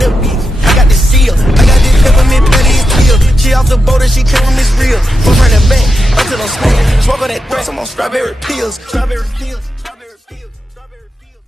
the beach. I got the seal. I got this peppermint patty peel. She off the boat and she tell him it's real. From running back until I'm smoking. Smoke on that grass, I'm on strawberry peels. Strawberry peels. Strawberry peels. Strawberry peels.